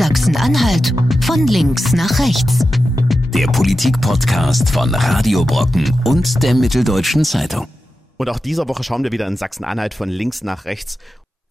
Sachsen-Anhalt von links nach rechts. Der Politik-Podcast von Radio Brocken und der Mitteldeutschen Zeitung. Und auch dieser Woche schauen wir wieder in Sachsen-Anhalt von links nach rechts.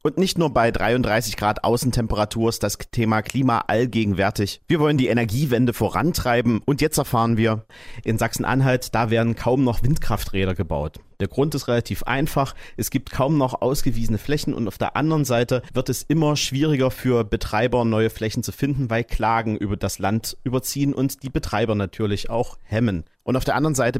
Und nicht nur bei 33 Grad Außentemperatur ist das Thema Klima allgegenwärtig. Wir wollen die Energiewende vorantreiben und jetzt erfahren wir, in Sachsen-Anhalt, da werden kaum noch Windkrafträder gebaut. Der Grund ist relativ einfach. Es gibt kaum noch ausgewiesene Flächen und auf der anderen Seite wird es immer schwieriger für Betreiber, neue Flächen zu finden, weil Klagen über das Land überziehen und die Betreiber natürlich auch hemmen. Und auf der anderen Seite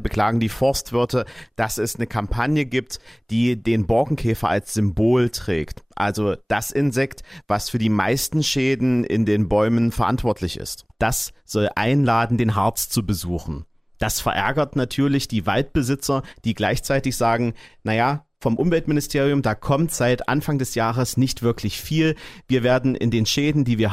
beklagen die Forstwirte, dass es eine Kampagne gibt, die den Borkenkäfer als Symbol trägt. Also das Insekt, was für die meisten Schäden in den Bäumen verantwortlich ist. Das soll einladen, den Harz zu besuchen. Das verärgert natürlich die Waldbesitzer, die gleichzeitig sagen, naja, vom Umweltministerium, da kommt seit Anfang des Jahres nicht wirklich viel. Wir werden in den Schäden, die wir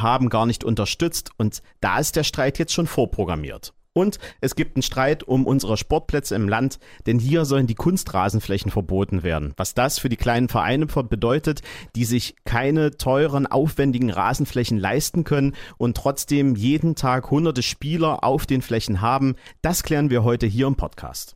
haben, gar nicht unterstützt und da ist der Streit jetzt schon vorprogrammiert. Und es gibt einen Streit um unsere Sportplätze im Land, denn hier sollen die Kunstrasenflächen verboten werden. Was das für die kleinen Vereine bedeutet, die sich keine teuren, aufwendigen Rasenflächen leisten können und trotzdem jeden Tag hunderte Spieler auf den Flächen haben, das klären wir heute hier im Podcast.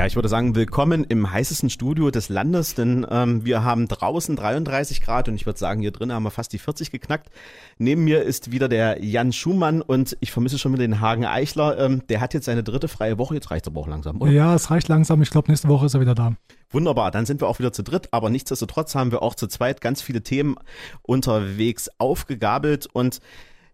Ja, ich würde sagen, willkommen im heißesten Studio des Landes, denn ähm, wir haben draußen 33 Grad und ich würde sagen, hier drinnen haben wir fast die 40 geknackt. Neben mir ist wieder der Jan Schumann und ich vermisse schon wieder den Hagen Eichler. Ähm, der hat jetzt seine dritte freie Woche, jetzt reicht es aber auch langsam, oder? Ja, es reicht langsam. Ich glaube, nächste Woche ist er wieder da. Wunderbar, dann sind wir auch wieder zu dritt, aber nichtsdestotrotz haben wir auch zu zweit ganz viele Themen unterwegs aufgegabelt und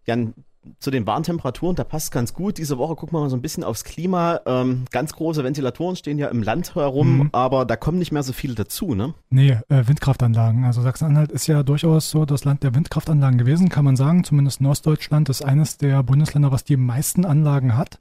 Jan, zu den Warntemperaturen, da passt ganz gut. Diese Woche gucken wir mal so ein bisschen aufs Klima. Ähm, ganz große Ventilatoren stehen ja im Land herum, mhm. aber da kommen nicht mehr so viele dazu, ne? Nee, äh, Windkraftanlagen. Also Sachsen-Anhalt ist ja durchaus so das Land der Windkraftanlagen gewesen, kann man sagen. Zumindest Norddeutschland ist eines der Bundesländer, was die meisten Anlagen hat.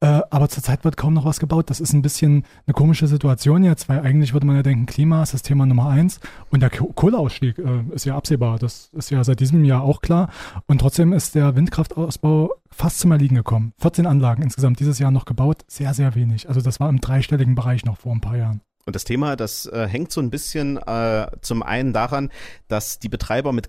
Äh, aber zurzeit wird kaum noch was gebaut. Das ist ein bisschen eine komische Situation jetzt, weil eigentlich würde man ja denken, Klima ist das Thema Nummer eins und der Kohleausstieg äh, ist ja absehbar. Das ist ja seit diesem Jahr auch klar. Und trotzdem ist der Windkraftausbau fast zum Erliegen gekommen. 14 Anlagen insgesamt dieses Jahr noch gebaut, sehr, sehr wenig. Also das war im dreistelligen Bereich noch vor ein paar Jahren. Und das Thema, das äh, hängt so ein bisschen äh, zum einen daran, dass die Betreiber mit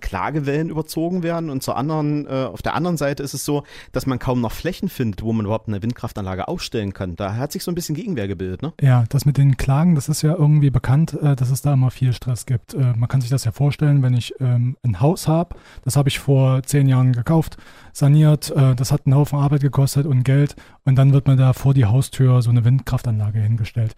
Klagewellen überzogen werden und zur anderen, äh, auf der anderen Seite ist es so, dass man kaum noch Flächen findet, wo man überhaupt eine Windkraftanlage aufstellen kann. Da hat sich so ein bisschen Gegenwehr gebildet, ne? Ja, das mit den Klagen, das ist ja irgendwie bekannt, äh, dass es da immer viel Stress gibt. Äh, man kann sich das ja vorstellen, wenn ich ähm, ein Haus habe, das habe ich vor zehn Jahren gekauft, saniert, äh, das hat einen Haufen Arbeit gekostet und Geld und dann wird mir da vor die Haustür so eine Windkraftanlage hingestellt.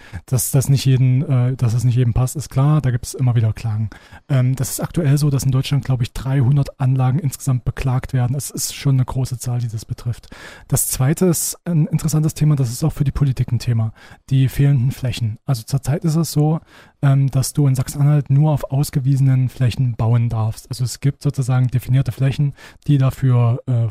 Dass das nicht jeden, äh, dass es nicht jedem passt, ist klar, da gibt es immer wieder Klagen. Ähm, das ist aktuell so, dass in Deutschland, glaube ich, 300 Anlagen insgesamt beklagt werden. Es ist schon eine große Zahl, die das betrifft. Das zweite ist ein interessantes Thema, das ist auch für die Politik ein Thema, die fehlenden Flächen. Also zurzeit ist es so, ähm, dass du in Sachsen-Anhalt nur auf ausgewiesenen Flächen bauen darfst. Also es gibt sozusagen definierte Flächen, die dafür äh,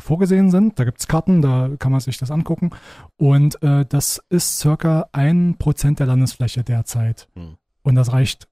vorgesehen sind. Da gibt es Karten, da kann man sich das angucken. Und äh, das ist circa ein Prozent der Landesfläche derzeit. Hm. Und das reicht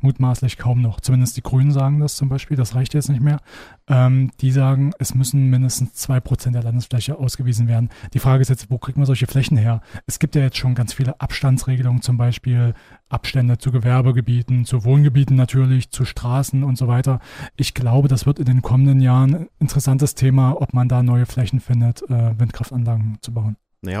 mutmaßlich kaum noch. Zumindest die Grünen sagen das zum Beispiel, das reicht jetzt nicht mehr. Ähm, die sagen, es müssen mindestens zwei Prozent der Landesfläche ausgewiesen werden. Die Frage ist jetzt, wo kriegt man solche Flächen her? Es gibt ja jetzt schon ganz viele Abstandsregelungen, zum Beispiel Abstände zu Gewerbegebieten, zu Wohngebieten natürlich, zu Straßen und so weiter. Ich glaube, das wird in den kommenden Jahren ein interessantes Thema, ob man da neue Flächen findet, äh, Windkraftanlagen zu bauen. Naja,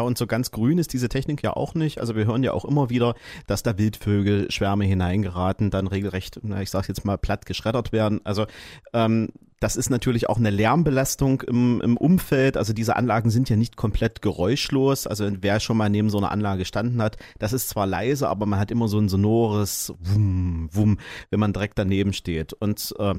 und so ganz grün ist diese Technik ja auch nicht. Also wir hören ja auch immer wieder, dass da Wildvögel, Schwärme hineingeraten, dann regelrecht, na, ich sag's jetzt mal, platt geschreddert werden. Also ähm, das ist natürlich auch eine Lärmbelastung im, im Umfeld. Also diese Anlagen sind ja nicht komplett geräuschlos. Also wer schon mal neben so einer Anlage gestanden hat, das ist zwar leise, aber man hat immer so ein sonores Wumm, Wumm, wenn man direkt daneben steht. Und äh,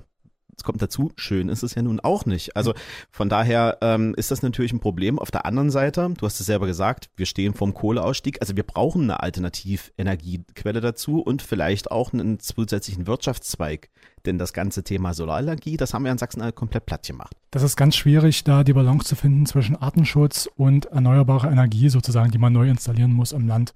es kommt dazu, schön ist es ja nun auch nicht. Also von daher ähm, ist das natürlich ein Problem. Auf der anderen Seite, du hast es selber gesagt, wir stehen vorm Kohleausstieg. Also wir brauchen eine Alternativenergiequelle dazu und vielleicht auch einen zusätzlichen Wirtschaftszweig. Denn das ganze Thema Solarenergie, das haben wir in Sachsen halt komplett platt gemacht. Das ist ganz schwierig, da die Balance zu finden zwischen Artenschutz und erneuerbarer Energie sozusagen, die man neu installieren muss im Land.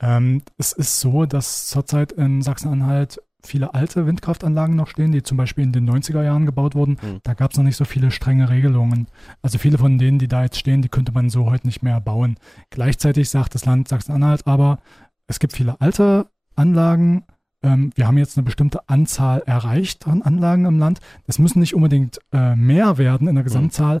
Ähm, es ist so, dass zurzeit in Sachsen-Anhalt viele alte Windkraftanlagen noch stehen, die zum Beispiel in den 90er Jahren gebaut wurden. Mhm. Da gab es noch nicht so viele strenge Regelungen. Also viele von denen, die da jetzt stehen, die könnte man so heute nicht mehr bauen. Gleichzeitig sagt das Land Sachsen-Anhalt aber, es gibt viele alte Anlagen, ähm, wir haben jetzt eine bestimmte Anzahl erreicht an Anlagen im Land. Es müssen nicht unbedingt äh, mehr werden in der Gesamtzahl, mhm.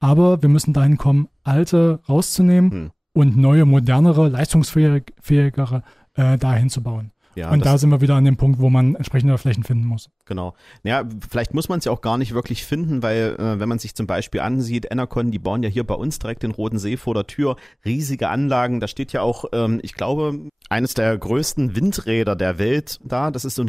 aber wir müssen dahin kommen, alte rauszunehmen mhm. und neue, modernere, leistungsfähigere äh, dahin zu bauen. Ja, und da sind wir wieder an dem Punkt, wo man entsprechende Flächen finden muss. Genau. Ja, vielleicht muss man es ja auch gar nicht wirklich finden, weil äh, wenn man sich zum Beispiel ansieht, Enercon, die bauen ja hier bei uns direkt den Roten See vor der Tür, riesige Anlagen. Da steht ja auch, ähm, ich glaube, eines der größten Windräder der Welt da. Das ist so ein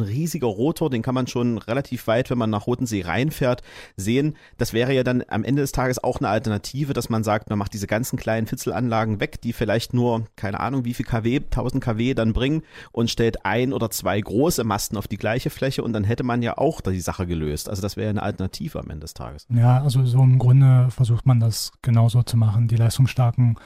riesiger Rotor, den kann man schon relativ weit, wenn man nach Roten See reinfährt, sehen. Das wäre ja dann am Ende des Tages auch eine Alternative, dass man sagt, man macht diese ganzen kleinen Fitzelanlagen weg, die vielleicht nur, keine Ahnung, wie viel kW, 1000 kW dann bringen und stellt ein oder zwei große Masten auf die gleiche Fläche und dann hätte man ja auch die Sache gelöst. Also das wäre eine Alternative am Ende des Tages. Ja, also so im Grunde versucht man das genauso zu machen, die leistungsstarken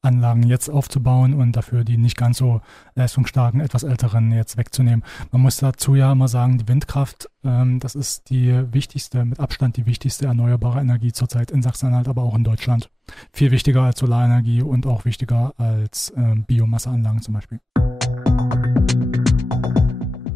Anlagen jetzt aufzubauen und dafür die nicht ganz so leistungsstarken, etwas älteren jetzt wegzunehmen. Man muss dazu ja immer sagen, die Windkraft, ähm, das ist die wichtigste, mit Abstand die wichtigste erneuerbare Energie zurzeit in Sachsen-Anhalt, aber auch in Deutschland. Viel wichtiger als Solarenergie und auch wichtiger als ähm, Biomasseanlagen zum Beispiel.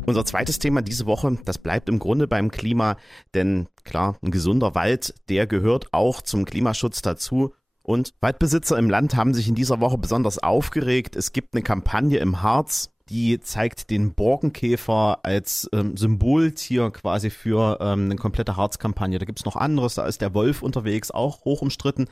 Unser zweites Thema diese Woche, das bleibt im Grunde beim Klima, denn klar, ein gesunder Wald, der gehört auch zum Klimaschutz dazu. Und Waldbesitzer im Land haben sich in dieser Woche besonders aufgeregt. Es gibt eine Kampagne im Harz, die zeigt den Borkenkäfer als ähm, Symboltier quasi für ähm, eine komplette Harzkampagne. Da gibt's noch anderes, da ist der Wolf unterwegs, auch hoch umstritten.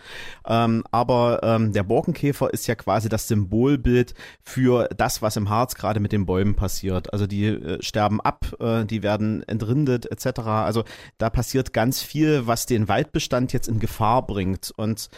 Ähm, aber ähm, der Borkenkäfer ist ja quasi das Symbolbild für das, was im Harz gerade mit den Bäumen passiert. Also die äh, sterben ab, äh, die werden entrindet etc. Also da passiert ganz viel, was den Waldbestand jetzt in Gefahr bringt. Und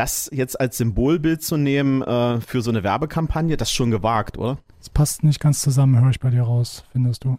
das jetzt als Symbolbild zu nehmen äh, für so eine Werbekampagne, das ist schon gewagt, oder? Das passt nicht ganz zusammen, höre ich bei dir raus, findest du?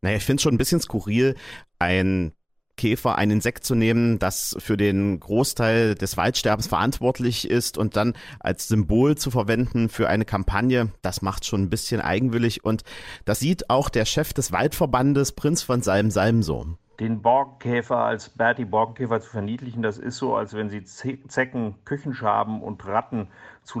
Naja, ich finde es schon ein bisschen skurril, ein Käfer, ein Insekt zu nehmen, das für den Großteil des Waldsterbens verantwortlich ist und dann als Symbol zu verwenden für eine Kampagne, das macht schon ein bisschen eigenwillig und das sieht auch der Chef des Waldverbandes, Prinz von Salm Salm so den Borkenkäfer als Bertie Borkenkäfer zu verniedlichen, das ist so, als wenn Sie Zecken, Küchenschaben und Ratten zu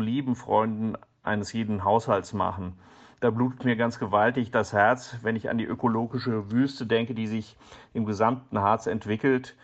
lieben Freunden eines jeden Haushalts machen. Da blutet mir ganz gewaltig das Herz, wenn ich an die ökologische Wüste denke, die sich im gesamten Harz entwickelt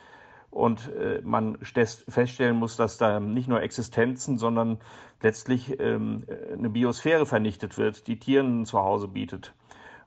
und äh, man feststellen muss, dass da nicht nur Existenzen, sondern letztlich ähm, eine Biosphäre vernichtet wird, die Tieren zu Hause bietet.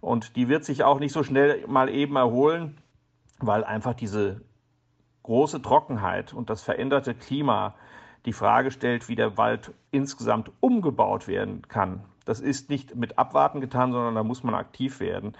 Und die wird sich auch nicht so schnell mal eben erholen weil einfach diese große Trockenheit und das veränderte Klima die Frage stellt, wie der Wald insgesamt umgebaut werden kann. Das ist nicht mit Abwarten getan, sondern da muss man aktiv werden.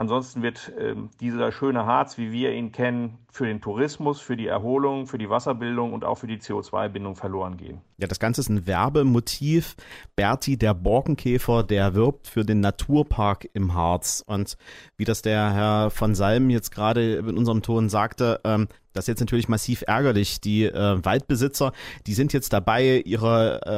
Ansonsten wird äh, dieser schöne Harz, wie wir ihn kennen, für den Tourismus, für die Erholung, für die Wasserbildung und auch für die CO2-Bindung verloren gehen. Ja, das Ganze ist ein Werbemotiv. Berti, der Borkenkäfer, der wirbt für den Naturpark im Harz. Und wie das der Herr von Salm jetzt gerade in unserem Ton sagte, ähm, das ist jetzt natürlich massiv ärgerlich. Die äh, Waldbesitzer, die sind jetzt dabei, ihre äh,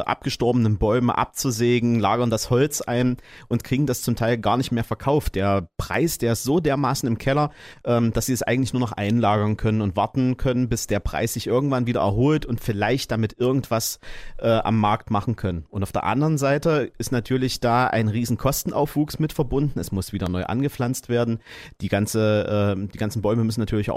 abgestorbenen Bäume abzusägen, lagern das Holz ein und kriegen das zum Teil gar nicht mehr verkauft. Der Preis, der ist so dermaßen im Keller, ähm, dass sie es eigentlich nur noch einlagern können und warten können, bis der Preis sich irgendwann wieder erholt und vielleicht damit irgendwas äh, am Markt machen können. Und auf der anderen Seite ist natürlich da ein riesen Kostenaufwuchs mit verbunden. Es muss wieder neu angepflanzt werden. Die ganze, äh, die ganzen Bäume müssen natürlich auch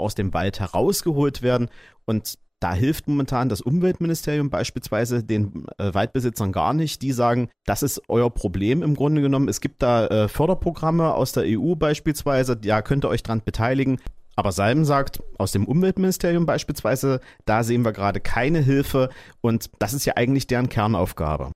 aus dem Wald heraus rausgeholt werden. Und da hilft momentan das Umweltministerium beispielsweise den äh, Waldbesitzern gar nicht. Die sagen, das ist euer Problem im Grunde genommen. Es gibt da äh, Förderprogramme aus der EU beispielsweise, ja, könnt ihr euch dran beteiligen. Aber Salm sagt, aus dem Umweltministerium beispielsweise, da sehen wir gerade keine Hilfe und das ist ja eigentlich deren Kernaufgabe.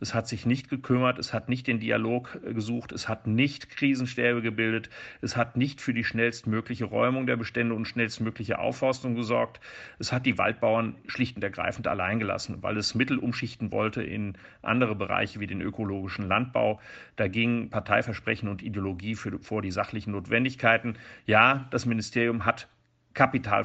Es hat sich nicht gekümmert, es hat nicht den Dialog äh, gesucht, es hat nicht Krisenstäbe gebildet, es hat nicht für die schnellstmögliche Räumung der Bestände und schnellstmögliche Aufforstung gesorgt. Es hat die Waldbauern schlicht und ergreifend allein gelassen, weil es Mittel umschichten wollte in andere Bereiche wie den ökologischen Landbau. Da gingen Parteiversprechen und Ideologie für, vor die sachlichen Notwendigkeiten. Ja, das Ministerium hat kapital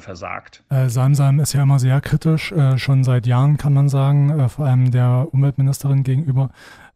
versagt. Äh, Salmsalm ist ja immer sehr kritisch, äh, schon seit Jahren kann man sagen, äh, vor allem der Umweltministerin gegenüber.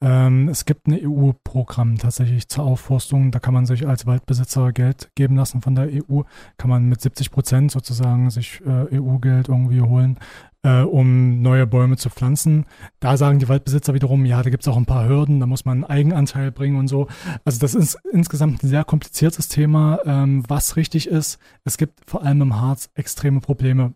Ähm, es gibt ein EU-Programm tatsächlich zur Aufforstung. Da kann man sich als Waldbesitzer Geld geben lassen von der EU. Kann man mit 70 Prozent sozusagen sich äh, EU-Geld irgendwie holen, äh, um neue Bäume zu pflanzen. Da sagen die Waldbesitzer wiederum, ja, da gibt es auch ein paar Hürden, da muss man einen Eigenanteil bringen und so. Also das ist insgesamt ein sehr kompliziertes Thema, ähm, was richtig ist. Es gibt vor allem im Harz extreme Probleme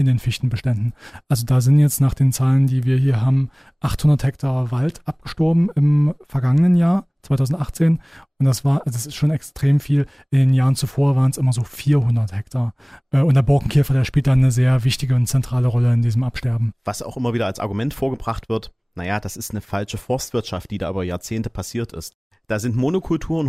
in den Fichtenbeständen. Also da sind jetzt nach den Zahlen, die wir hier haben, 800 Hektar Wald abgestorben im vergangenen Jahr, 2018. Und das war, das ist schon extrem viel. In den Jahren zuvor waren es immer so 400 Hektar. Äh, und der Borkenkäfer, der spielt dann eine sehr wichtige und zentrale Rolle in diesem Absterben. Was auch immer wieder als Argument vorgebracht wird, naja, das ist eine falsche Forstwirtschaft, die da über Jahrzehnte passiert ist. Da sind Monokulturen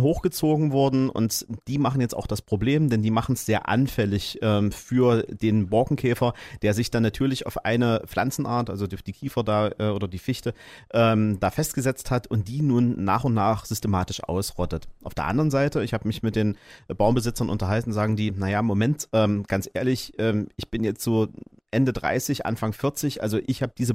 hochgezogen worden und die machen jetzt auch das Problem, denn die machen es sehr anfällig ähm, für den Borkenkäfer, der sich dann natürlich auf eine Pflanzenart, also die, die Kiefer da äh, oder die Fichte, ähm, da festgesetzt hat und die nun nach und nach systematisch ausrottet. Auf der anderen Seite, ich habe mich mit den Baumbesitzern unterhalten, sagen die, naja, Moment, ähm, ganz ehrlich, ähm, ich bin jetzt so Ende 30, Anfang 40. Also ich habe diese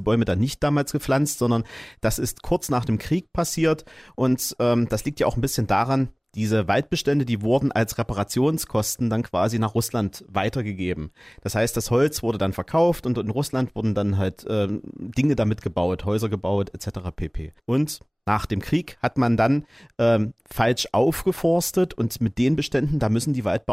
Bäume dann nicht damals gepflanzt, sondern das ist kurz nach dem Krieg passiert. Und ähm, das liegt ja auch ein bisschen daran, diese Waldbestände, die wurden als Reparationskosten dann quasi nach Russland weitergegeben. Das heißt, das Holz wurde dann verkauft und in Russland wurden dann halt ähm, Dinge damit gebaut, Häuser gebaut etc. pp. Und nach dem Krieg hat man dann ähm, falsch aufgeforstet und mit den Beständen, da müssen die Waldbe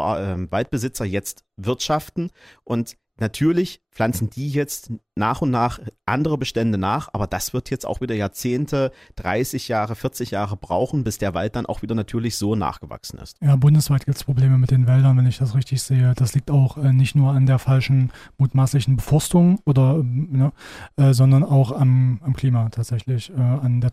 äh, Waldbesitzer jetzt wirtschaften und Natürlich pflanzen die jetzt nach und nach andere Bestände nach, aber das wird jetzt auch wieder Jahrzehnte, 30 Jahre, 40 Jahre brauchen, bis der Wald dann auch wieder natürlich so nachgewachsen ist. Ja, bundesweit gibt es Probleme mit den Wäldern, wenn ich das richtig sehe. Das liegt auch äh, nicht nur an der falschen mutmaßlichen Beforstung oder, ne, äh, sondern auch am, am Klima tatsächlich, äh, an der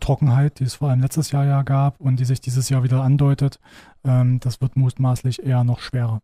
Trockenheit, die es vor allem letztes Jahr ja gab und die sich dieses Jahr wieder andeutet. Ähm, das wird mutmaßlich eher noch schwerer.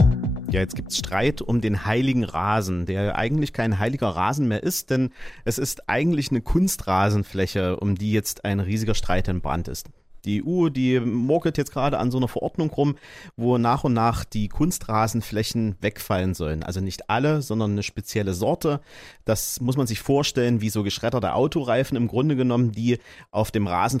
Ja, jetzt gibt es Streit um den heiligen Rasen, der eigentlich kein heiliger Rasen mehr ist, denn es ist eigentlich eine Kunstrasenfläche, um die jetzt ein riesiger Streit entbrannt ist. Die EU, die murkelt jetzt gerade an so einer Verordnung rum, wo nach und nach die Kunstrasenflächen wegfallen sollen. Also nicht alle, sondern eine spezielle Sorte. Das muss man sich vorstellen, wie so geschredderte Autoreifen im Grunde genommen, die auf dem Rasen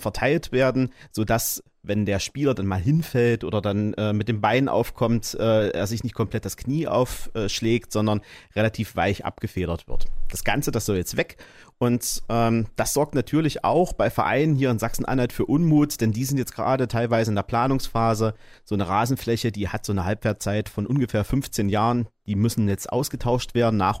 verteilt werden, sodass wenn der Spieler dann mal hinfällt oder dann äh, mit dem Bein aufkommt, äh, er sich nicht komplett das Knie aufschlägt, sondern relativ weich abgefedert wird. Das Ganze, das soll jetzt weg und ähm, das sorgt natürlich auch bei Vereinen hier in Sachsen-Anhalt für Unmut, denn die sind jetzt gerade teilweise in der Planungsphase. So eine Rasenfläche, die hat so eine Halbwertzeit von ungefähr 15 Jahren. Die müssen jetzt ausgetauscht werden nach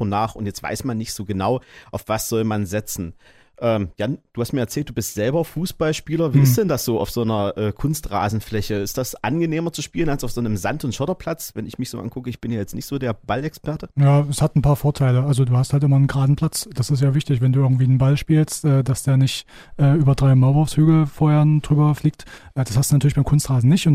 und nach und jetzt weiß man nicht so genau, auf was soll man setzen. Ähm, Jan, du hast mir erzählt, du bist selber Fußballspieler. Wie hm. ist denn das so auf so einer äh, Kunstrasenfläche? Ist das angenehmer zu spielen als auf so einem Sand- und Schotterplatz? Wenn ich mich so angucke, ich bin ja jetzt nicht so der Ballexperte. Ja, es hat ein paar Vorteile. Also du hast halt immer einen geraden Platz. Das ist ja wichtig, wenn du irgendwie einen Ball spielst, äh, dass der nicht äh, über drei Maulwurfshügel vorher drüber fliegt. Äh, das hast du natürlich beim Kunstrasen nicht und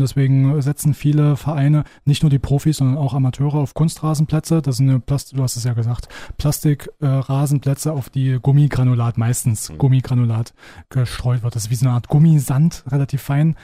deswegen setzen viele Vereine, nicht nur die Profis, sondern auch Amateure auf Kunstrasenplätze. Das sind eine Plast du hast es ja gesagt, Plastikrasenplätze, auf die Gummigranulat meistens ins. Gummigranulat gestreut wird. Das ist wie so eine Art Gummisand, relativ fein.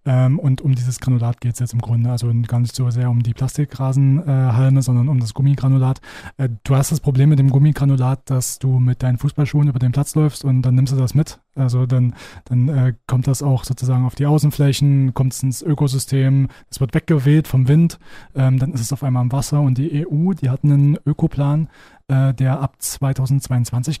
Ähm, und um dieses Granulat geht es jetzt im Grunde. Also gar nicht so sehr um die Plastikrasenhalme, äh, sondern um das Gummigranulat. Äh, du hast das Problem mit dem Gummigranulat, dass du mit deinen Fußballschuhen über den Platz läufst und dann nimmst du das mit. Also dann, dann äh, kommt das auch sozusagen auf die Außenflächen, kommt es ins Ökosystem, es wird weggeweht vom Wind, ähm, dann ist es auf einmal im Wasser und die EU, die hat einen Ökoplan, äh, der ab 2022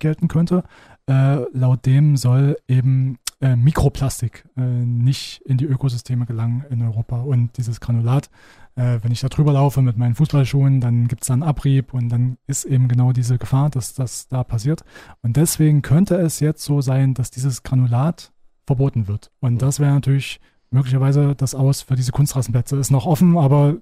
gelten könnte. Äh, laut dem soll eben äh, Mikroplastik äh, nicht in die Ökosysteme gelangen in Europa. Und dieses Granulat, äh, wenn ich da drüber laufe mit meinen Fußballschuhen, dann gibt es dann Abrieb und dann ist eben genau diese Gefahr, dass das da passiert. Und deswegen könnte es jetzt so sein, dass dieses Granulat verboten wird. Und das wäre natürlich möglicherweise das Aus für diese Kunstrasenplätze. Ist noch offen, aber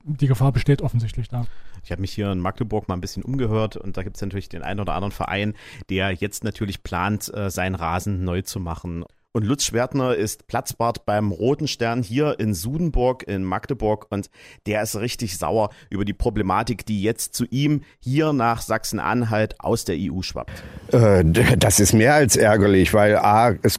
die Gefahr besteht offensichtlich da. Ich habe mich hier in Magdeburg mal ein bisschen umgehört und da gibt es natürlich den einen oder anderen Verein, der jetzt natürlich plant, äh, seinen Rasen neu zu machen. Und Lutz Schwertner ist Platzbart beim Roten Stern hier in Sudenburg in Magdeburg und der ist richtig sauer über die Problematik, die jetzt zu ihm hier nach Sachsen-Anhalt aus der EU schwappt. Äh, das ist mehr als ärgerlich, weil A, es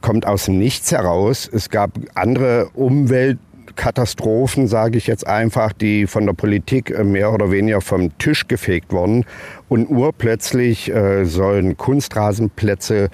kommt aus dem Nichts heraus. Es gab andere Umwelt Katastrophen, sage ich jetzt einfach, die von der Politik äh, mehr oder weniger vom Tisch gefegt wurden. Und urplötzlich äh, sollen Kunstrasenplätze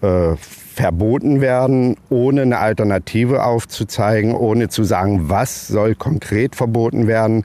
äh, verboten werden, ohne eine Alternative aufzuzeigen, ohne zu sagen, was soll konkret verboten werden.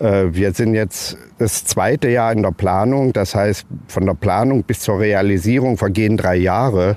Äh, wir sind jetzt das zweite Jahr in der Planung, das heißt, von der Planung bis zur Realisierung vergehen drei Jahre.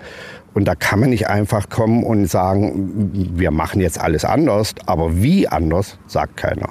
Und da kann man nicht einfach kommen und sagen, wir machen jetzt alles anders, aber wie anders, sagt keiner.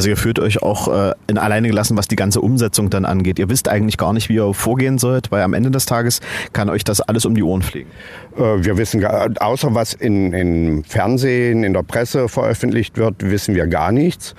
Also ihr fühlt euch auch äh, in alleine gelassen, was die ganze Umsetzung dann angeht. Ihr wisst eigentlich gar nicht, wie ihr vorgehen sollt, weil am Ende des Tages kann euch das alles um die Ohren fliegen. Äh, wir wissen, außer was in, in Fernsehen, in der Presse veröffentlicht wird, wissen wir gar nichts.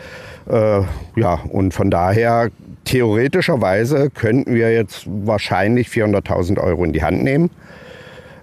Äh, ja, und von daher, theoretischerweise könnten wir jetzt wahrscheinlich 400.000 Euro in die Hand nehmen,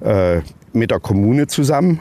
äh, mit der Kommune zusammen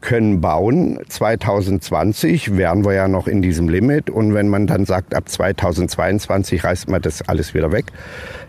können bauen. 2020 wären wir ja noch in diesem Limit. Und wenn man dann sagt, ab 2022 reißt man das alles wieder weg,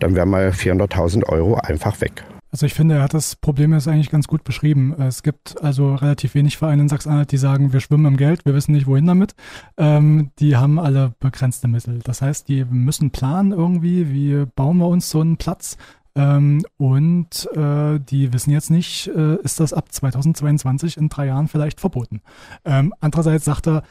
dann wären mal 400.000 Euro einfach weg. Also ich finde, er hat das Problem jetzt eigentlich ganz gut beschrieben. Es gibt also relativ wenig Vereine in Sachsen-Anhalt, die sagen, wir schwimmen im Geld, wir wissen nicht, wohin damit. Ähm, die haben alle begrenzte Mittel. Das heißt, die müssen planen irgendwie, wie bauen wir uns so einen Platz, ähm, und äh, die wissen jetzt nicht, äh, ist das ab 2022 in drei Jahren vielleicht verboten. Ähm, andererseits sagt er,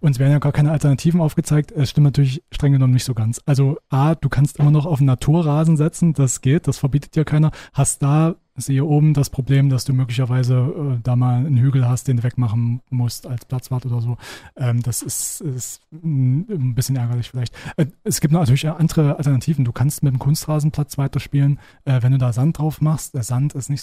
uns werden ja gar keine Alternativen aufgezeigt. Es stimmt natürlich streng genommen nicht so ganz. Also A, du kannst immer noch auf Naturrasen setzen, das geht, das verbietet dir keiner. Hast da sehe oben das Problem, dass du möglicherweise äh, da mal einen Hügel hast, den du wegmachen musst als Platzwart oder so. Ähm, das ist, ist ein bisschen ärgerlich vielleicht. Äh, es gibt natürlich andere Alternativen. Du kannst mit dem Kunstrasenplatz weiterspielen, äh, wenn du da Sand drauf machst. Der Sand ist nicht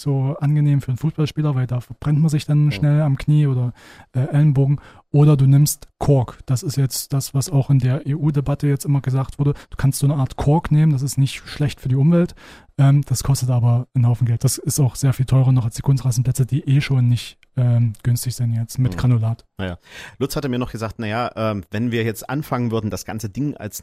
so angenehm für einen Fußballspieler, weil da verbrennt man sich dann schnell am Knie oder äh, Ellenbogen. Oder du nimmst Kork. Das ist jetzt das, was auch in der EU-Debatte jetzt immer gesagt wurde. Du kannst so eine Art Kork nehmen. Das ist nicht schlecht für die Umwelt. Ähm, das kostet aber einen Haufen Geld. Das ist auch sehr viel teurer noch als die Kunstrasenplätze, die eh schon nicht ähm, günstig sind jetzt mit mhm. Granulat. Naja. Lutz hatte mir noch gesagt, naja, ähm, wenn wir jetzt anfangen würden, das ganze Ding als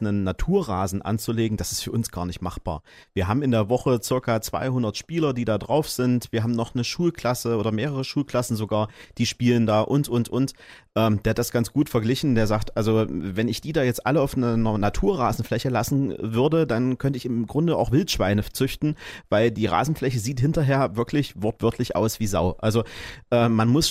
einen Naturrasen anzulegen, das ist für uns gar nicht machbar. Wir haben in der Woche circa 200 Spieler, die da drauf sind. Wir haben noch eine Schulklasse oder mehrere Schulklassen sogar, die spielen da und, und, und. Ähm, der hat das ganz gut verglichen. Der sagt, also wenn ich die da jetzt alle auf einer Naturrasenfläche lassen würde, dann könnte ich im Grunde auch Wildschweine züchten, weil die Rasenfläche sieht hinterher wirklich wortwörtlich aus wie Sau. Also äh, man muss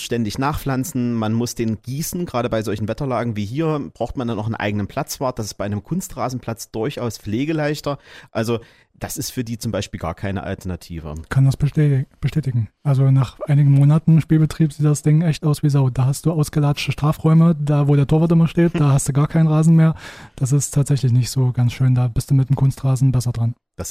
ständig nachpflanzen, man muss den gießen. Gerade bei solchen Wetterlagen wie hier braucht man dann noch einen eigenen Platzwart. Das ist bei einem Kunstrasenplatz durchaus pflegeleichter. Also das ist für die zum Beispiel gar keine Alternative. Kann das bestätigen. Also nach einigen Monaten Spielbetrieb sieht das Ding echt aus wie Sau. Da hast du ausgelatschte Strafräume, da wo der Torwart immer steht, da hast du gar keinen Rasen mehr. Das ist tatsächlich nicht so ganz schön. Da bist du mit dem Kunstrasen besser dran. Das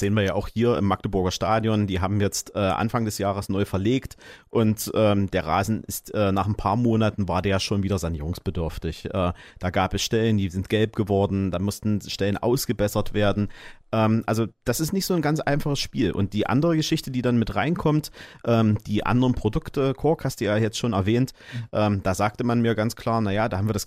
sehen wir ja auch hier im Magdeburger Stadion. Die haben jetzt äh, Anfang des Jahres neu verlegt und ähm, der Rasen ist äh, nach ein paar Monaten war der schon wieder sanierungsbedürftig. Äh, da gab es Stellen, die sind gelb geworden, da mussten Stellen ausgebessert werden. Ähm, also das ist nicht so ein ganz einfaches Spiel. Und die andere Geschichte, die dann mit reinkommt, ähm, die anderen Produkte, Kork hast du ja jetzt schon erwähnt, ähm, da sagte man mir ganz klar, naja, da haben wir das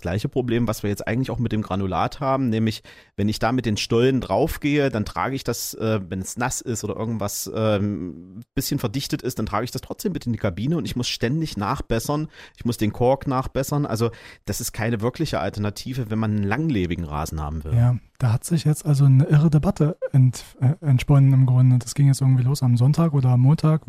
gleiche Problem, was wir jetzt eigentlich auch mit dem Granulat haben, nämlich wenn ich da mit den Stollen draufgehe, dann trage ich das, äh, wenn es nass ist oder irgendwas ähm, bisschen verdichtet ist, dann trage ich das trotzdem mit in die Kabine und ich muss ständig nachbessern, ich muss den Kork nachbessern. Also das ist keine wirkliche Alternative, wenn man einen langlebigen Rasen haben will. Ja, da hat sich jetzt also eine irre Debatte ent, äh, entsponnen im Grunde. Das ging jetzt irgendwie los am Sonntag oder am Montag.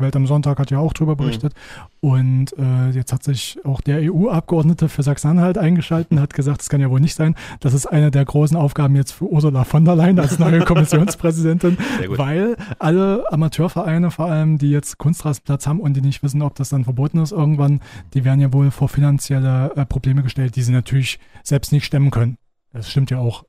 Welt am Sonntag hat ja auch drüber mhm. berichtet. Mhm. Und äh, jetzt hat sich auch der EU-Abgeordnete für Sachsen-Anhalt eingeschaltet, hat gesagt, das kann ja wohl nicht sein. Das ist eine der großen Aufgaben jetzt für Ursula von der Leyen als neue Kommissionspräsidentin, weil alle Amateurvereine vor allem, die jetzt Kunstrasenplatz haben und die nicht wissen, ob das dann verboten ist irgendwann, die werden ja wohl vor finanzielle äh, Probleme gestellt, die sie natürlich selbst nicht stemmen können. Das stimmt ja auch.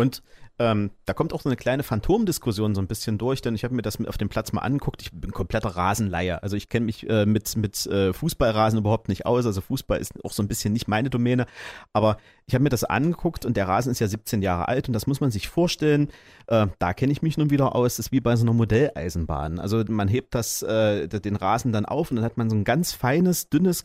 Und ähm, da kommt auch so eine kleine Phantomdiskussion so ein bisschen durch, denn ich habe mir das auf dem Platz mal angeguckt. Ich bin kompletter Rasenleier. Also ich kenne mich äh, mit, mit äh, Fußballrasen überhaupt nicht aus. Also Fußball ist auch so ein bisschen nicht meine Domäne. Aber ich habe mir das angeguckt und der Rasen ist ja 17 Jahre alt und das muss man sich vorstellen. Äh, da kenne ich mich nun wieder aus. Das ist wie bei so einer Modelleisenbahn. Also man hebt das, äh, den Rasen dann auf und dann hat man so ein ganz feines, dünnes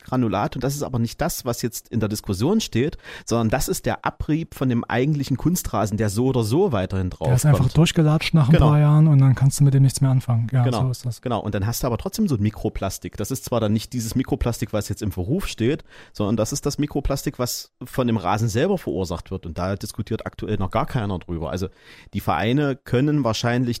Granulat und das ist aber nicht das, was jetzt in der Diskussion steht, sondern das ist der Abrieb von dem eigentlichen Kunstrasen, der so oder so weiterhin drauf. Der ist einfach kommt. durchgelatscht nach ein Genau. paar Jahren und dann kannst du mit dem nichts mehr anfangen. Ja, Genau. so ist das. Genau, und dann hast du aber trotzdem so ein Mikroplastik. Das ist zwar dann nicht dieses Mikroplastik, was jetzt im Verruf steht, sondern das ist das Mikroplastik, was von dem Rasen selber verursacht wird. Und da diskutiert aktuell noch gar keiner drüber. Also die Vereine können wahrscheinlich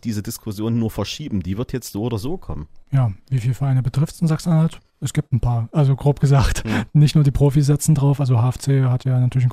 diese Diskussion nur verschieben. Die wird jetzt so oder so kommen. Ja, wie viele Vereine betrifft es in Sachsen-Anhalt? Es gibt ein paar. Also grob gesagt, Ja. nicht nur die Profis setzen drauf. Also HFC hat ja natürlich einen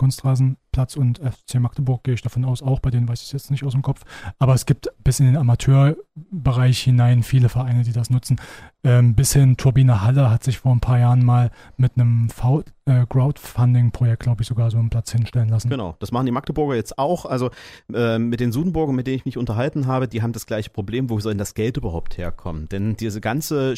Kunstrasenplatz und FC Magdeburg gehe ich davon aus auch. Bei denen weiß ich es jetzt nicht aus dem Kopf. Aber es gibt bis in den Amateurbereich hinein viele Vereine, die das nutzen. Ähm, bis hin Turbine Halle hat sich vor ein paar Jahren mal mit einem V- äh, Crowdfunding-Projekt, glaube ich, sogar so einen Platz hinstellen lassen. Genau, das machen die Magdeburger jetzt auch. Also äh, mit den Sudenburgern, mit denen ich mich unterhalten habe, die haben das gleiche Problem, wo soll denn das Geld überhaupt herkommen? Denn diese ganze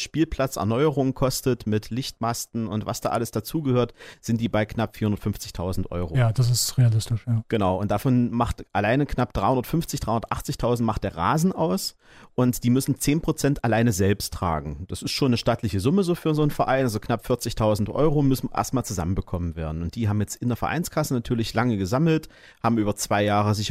Spielplatzerneuerung kostet mit Lichtmasten und was da alles dazugehört, sind die bei knapp 450.000 Euro. Ja, das ist realistisch, ja. Genau, und davon macht alleine knapp 350, 380.000 macht der Rasen aus und die müssen 10% alleine selbst tragen. Das ist schon eine stattliche Summe so für so einen Verein, also knapp 40.000 Euro müssen erstmal zusammenbekommen werden. Und die haben jetzt in der Vereinskasse natürlich lange gesammelt, haben über zwei Jahre sich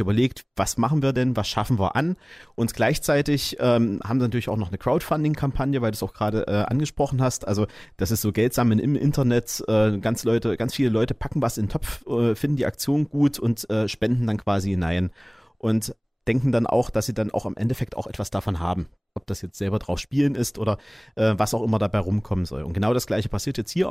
überlegt, was machen wir denn, was schaffen wir an und gleichzeitig ähm, haben sie natürlich auch noch eine Crowdfunding-Kampagne, weil du es auch gerade äh, angesprochen hast. Also das ist so Geld sammeln im Internet. Äh, ganz Leute, ganz viele Leute packen was in den Topf, äh, finden die Aktion gut und äh, spenden dann quasi hinein und denken dann auch, dass sie dann auch im Endeffekt auch etwas davon haben. Ob das jetzt selber drauf spielen ist oder äh, was auch immer dabei rumkommen soll. Und genau das gleiche passiert jetzt hier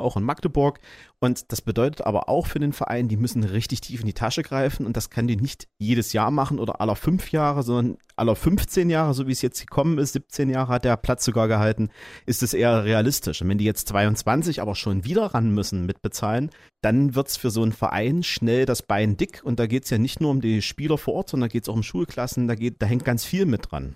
auch in Magdeburg. Und das bedeutet aber auch für den Verein, die müssen richtig tief in die Tasche greifen und das kann die nicht jedes Jahr machen oder aller fünf Jahre, sondern aller 15 Jahre, so wie es jetzt gekommen ist, 17 Jahre hat der Platz sogar gehalten, ist es eher realistisch. Und wenn die jetzt 22 aber schon wieder ran müssen mit bezahlen, dann wird's für so einen Verein schnell das Bein dick und da geht's ja nicht nur um die Spieler vor Ort, sondern da geht's auch um Schulklassen, da, geht, da hängt ganz viel mit dran.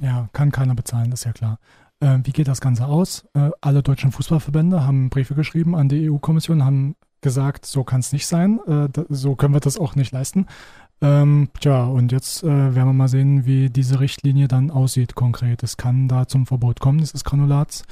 Ja, kann keiner bezahlen, das ist ja klar. Äh, wie geht das Ganze aus? Äh, alle deutschen Fußballverbände haben Briefe geschrieben an die EU-Kommission, haben gesagt, so kann es nicht sein, äh, da, so können wir das auch nicht leisten. Ähm, tja, und jetzt äh, werden wir mal sehen, wie diese Richtlinie dann aussieht konkret. Es kann da zum Verbot kommen dieses Granulats.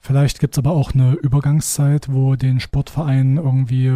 Vielleicht gibt es aber auch eine Übergangszeit, wo den Sportvereinen irgendwie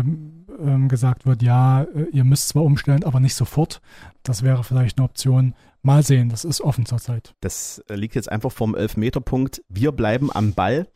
ähm, gesagt wird, ja, äh, ihr müsst zwar umstellen, aber nicht sofort. Das wäre vielleicht eine Option. Mal sehen, das ist offen zurzeit. Das äh, liegt jetzt einfach vom Elfmeterpunkt. Wir bleiben am Ball.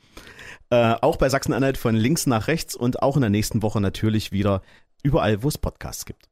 Äh, auch bei Sachsen-Anhalt von links nach rechts und auch in der nächsten Woche natürlich wieder überall, wo es Podcasts gibt.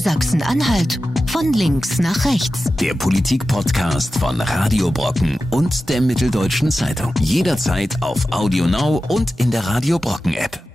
Sachsen-Anhalt von links nach rechts. Der Politik-Podcast von Radio Brocken und der Mitteldeutschen Zeitung. Jederzeit auf Audio Now und in der Radio Brocken App.